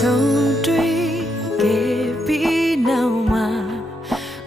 ဆုံးတွေ့ခဲ့ပြီးနောက်မှာ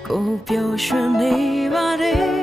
ကိုပျော်ရွှင်နေပါတယ်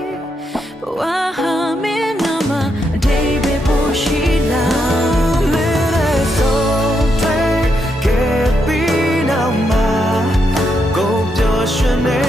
ဘဝဟာမင်းနာမအတိတ်ပဲပေါ်ရှိလာရှင်နေ